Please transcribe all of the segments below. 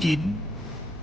หยิน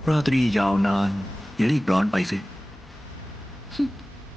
ราตรียาวนาน อย่ารีบร้อนไปสิ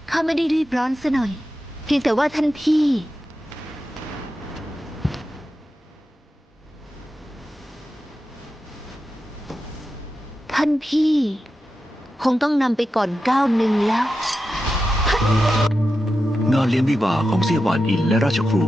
ข้าไม่ได้รีบร้อนซะหน่อย เพียงแต่ว่าท่านพี่ ท่านพี่ คงต้องนำไปก่อนก้าวหนึ่งแล้ว งานเลี้ยงวิวาห์ของเสี่ยหวานอินและราชครู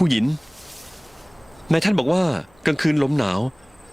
ผู้หญินนายท่านบอกว่ากลางคืนลมหนาว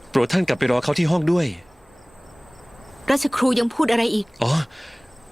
โปรดท่านกลับไปรอเขาที่ห้องด้วย ราชครูยังพูดอะไรอีก อ๋อ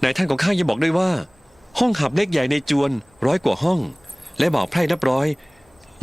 นายท่านของข้ายังบอกด้วยว่า ห้องหับเล็กใหญ่ในจวนร้อยกว่าห้อง และบ่าวไพร่นับร้อย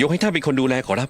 ยกให้ท่านเป็นคนดูแลขอรับ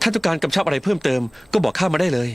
ท่านต้องการกำชับอะไรเพิ่มเติม ก็บอกข้ามาได้เลย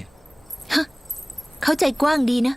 เข้าใจกว้างดีนะ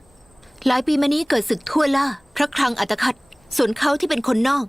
หลายปีมานี้เกิดศึกทั่วล่า พระคลังอัตคัดส่วนเขาที่เป็นคนนอก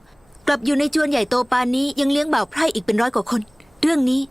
กลับอยู่ในจวนใหญ่โตปานนี้ยังเลี้ยงบ่าวไพร่อีกเป็นร้อยกว่าคน เรื่องนี้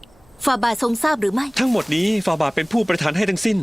ฝ่าบาททรงทราบหรือไม่ ทั้งหมดนี้ฟาบาทเป็นผู้ประทานให้ทั้งสิ้น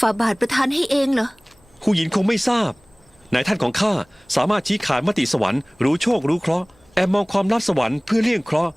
ฝ่าบาทประทานให้เองเหรอผู้หญินคงไม่ทราบนายท่านของข้าสามารถชี้ขาดมติสวรรค์รู้โชครู้เคราะห์แอบมองความลับสวรรค์เพื่อเลี่ยงเคราะห์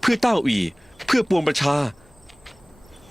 เพื่อเต้าอีเพื่อปวงประชา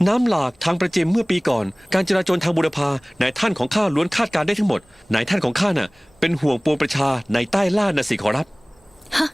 น้ำหลากทางประเจมเมื่อปีก่อน การจราจรทางบุรพานายท่านของข้าล้วนคาดการณ์ได้ทั้งหมดนายท่านของข้าน่ะ เป็นห่วงปวงประชาในใต้ล่าน่ะสิขอรับฮะ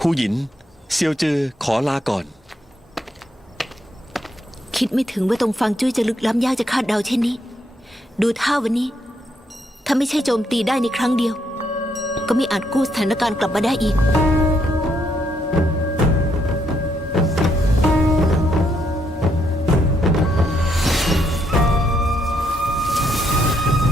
ผู้หญิน เซียวจือขอลาก่อน คิดไม่ถึงว่าตรงฟังจุ้ยจะลึกล้ำยากจะคาดเดาเช่นนี้ ดูท่าวันนี้ ถ้าไม่ใช่โจมตีได้ในครั้งเดียว ก็ไม่อาจกู้สถานการณ์กลับมาได้อีก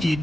หยิน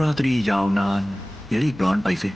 ราตรียาวนาน อย่ารีบร้อนไปสิ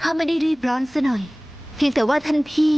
ข้าไม่ได้รีบร้อนซะหน่อย เพียงแต่ว่าท่านพี่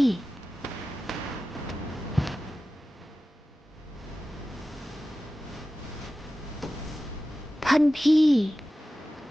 ท่านพี่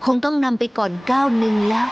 คงต้องนำไปก่อนก้าวหนึ่งแล้ว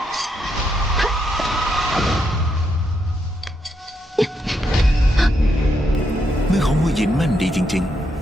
มือของหูหยินแม่นดีจริงๆ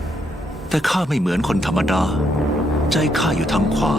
แต่ข้าไม่เหมือนคนธรรมดา ใจข้าอยู่ทางขวา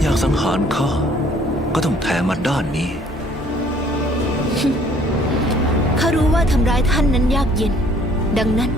อยากสังหารข้าก็ต้องแทงมาด้านนี้ ข้ารู้ว่าทำร้ายท่านนั้นยากเย็น ดังนั้น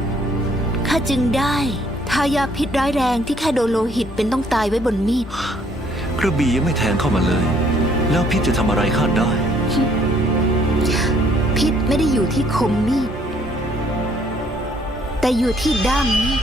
ข้าจึงได้ ทายาพิษร้ายแรงที่แค่โดนโลหิตเป็นต้องตายไว้บนมีด กระบี่ยังไม่แทงเข้ามาเลย แล้วพิษจะทำอะไรข้าได้ พิษไม่ได้อยู่ที่คมมีด แต่อยู่ที่ด้ามนี้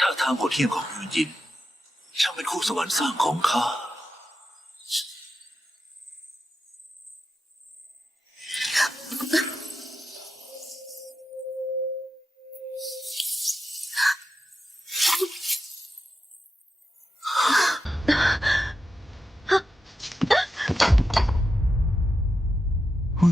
ท่าทางโหดเหี้ยมของยูยินช่างเป็นคู่สวรรค์สร้างของข้า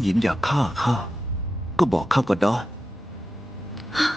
หญิงอยากฆ่าข้าก็บอกข้าก็ได้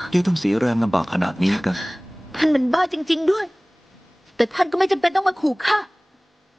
เดี๋ยวต้องเสียแรงลำบากขนาดนี้กัน ท่านมันบ้าจริง ๆด้วย แต่ท่านก็ไม่จำเป็นต้องมาขู่ข้า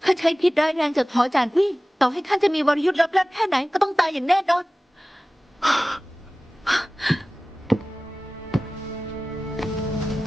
ถ้าใช้พิษร้ายแรงจากหอจานวี่ต่อให้ท่านจะมีวรยุทธ์ลับๆแค่ไหนก็ต้องตายอย่างแน่นอน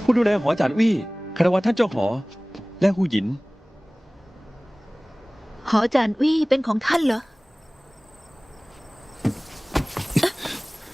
ผู้ดูแลหอจานวี่คารวะท่านเจ้าหอ และหูหยิน หอจานวี่เป็นของท่านเหรอ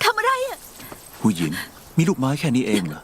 ทำอะไรอะ ผู้หญิง มีลูกไม้แค่นี้เองเหรอ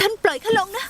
ท่านปล่อยข้าลงนะ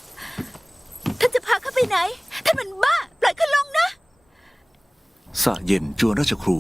ท่านจะพาข้าไปไหน ท่านมันบ้า ปล่อยข้าลงนะะเย็นจวนราชครู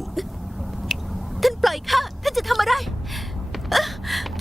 ท่านปล่อยข้า ท่านจะทำอะไร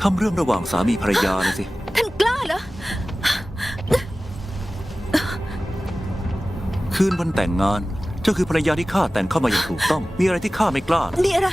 ทำเรื่องระหว่างสามีภรรยานะสิ ท่านกล้าเหรอ คืนวันแต่งงาน เจ้าคือภรรยาที่ข้าแต่งเข้ามาอย่างถูกต้อง มีอะไรที่ข้าไม่กล้า นี่อะไร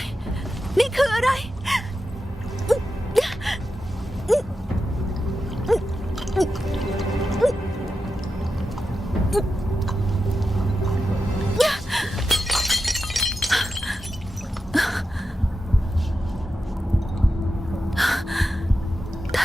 นี่คืออะไร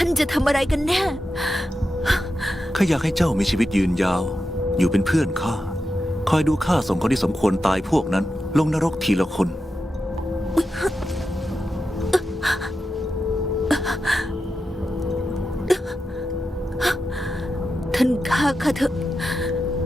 านจะทำอะไรกันแน่ ข้าอยากให้เจ้ามีชีวิตยืนยาว อยู่เป็นเพื่อนข้า คอยดูข้าส่งคนที่สมควรตายพวกนั้น ลงนรกทีละคน ท่านฆ่าข้าเถอะ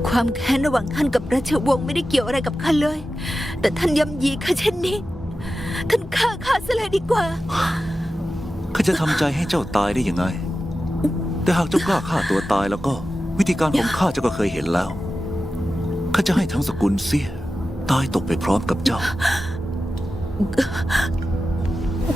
ความแค้นระหว่างท่านกับราชวงศ์ไม่ได้เกี่ยวอะไรกับข้าเลย แต่ท่านย่ำยีข้าเช่นนี้ ท่านฆ่าข้าซะเลยดีกว่า ข้าจะทำใจให้เจ้าตายได้ยังไง แต่หากเจ้ากล้าฆ่าตัวตายแล้วก็ วิธีการของข้าเจ้าก็เคยเห็นแล้ว ข้าจะให้ทั้งสกุลเสีย ตายตกไปพร้อมกับเจ้า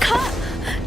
ฆ่า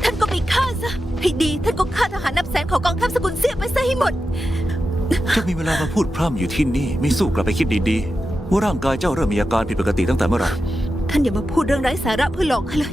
ท่านก็ไปฆ่าซะ ให้ดี ท่านก็ฆ่าทหารนับแสนของกองทัพสกุลเสียไปซะให้หมด เจ้ามีเวลามาพูดพร่ำอยู่ที่นี่ ไม่สู้กลับไปคิดดีๆ ว่าร่างกายเจ้าเริ่มมีอาการผิดปกติตั้งแต่เมื่อไหร่ ท่านอย่ามาพูดเรื่องไร้สาระเพื่อหลอกข้าเลย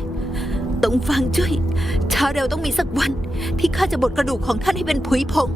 ต้องฟังจุ้ยช้าเร็วต้องมีสักวัน ที่ข้าจะบดกระดูกของท่านให้เป็นผุยผง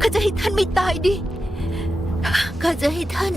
ข้าจะให้ท่านไม่ตายดิข้าจะให้ท่าน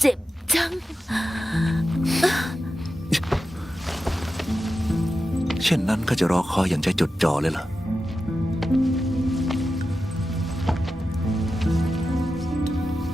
เจ็บจังเช่นนั้นข้าจะรอคอยอย่างใจจดจ่อเลยล่ะ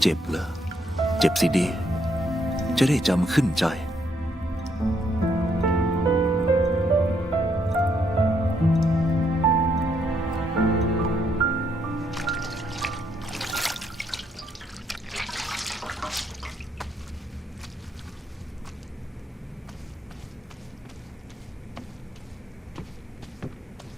เจ็บเหรอ เจ็บสิดี จะได้จำขึ้นใจ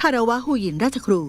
คารวะหูหยินราชครู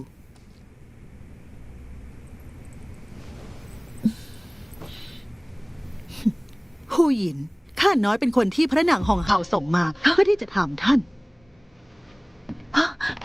หูหยินข้าน้อยเป็นคนที่พระนางหองเฮาส่งมา เพื่อที่จะถามท่าน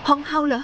ฮองเฮาเหรอ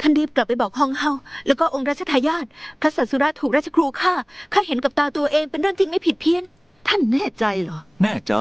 ท่านรีบกลับไปบอกฮองเฮาแล้วก็องค์รัชทายาทพระสัสุระถูกราชครูฆ่าข้าเห็นกับตาตัวเองเป็นเรื่องจริงไม่ผิดเพี้ยน ท่านแน่ใจเหรอ แน่ใจ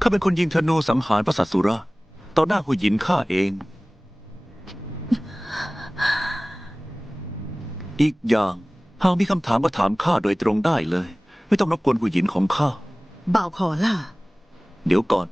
ข้าเป็นคนยิงธนูสังหารพระสัตสุระต่อหน้าหูหยินข้าเอง อีกอย่าง หากมีคำถามก็ถามข้าโดยตรงได้เลย ไม่ต้องรบกวนหูหยินของข้า บ่าวขอล่ะ เดี๋ยวก่อน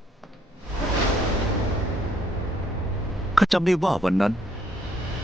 ข้าจำได้ว่าวันนั้น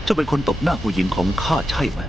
เจ้าเป็นคนตบหน้าผู้หญิงของข้าใช่ไหม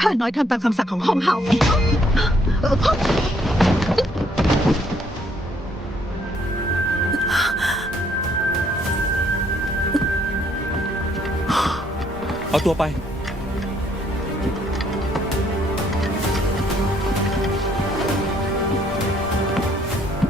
ข้าน้อยทำตามคำสั่งของหองเฮา เอาตัวไป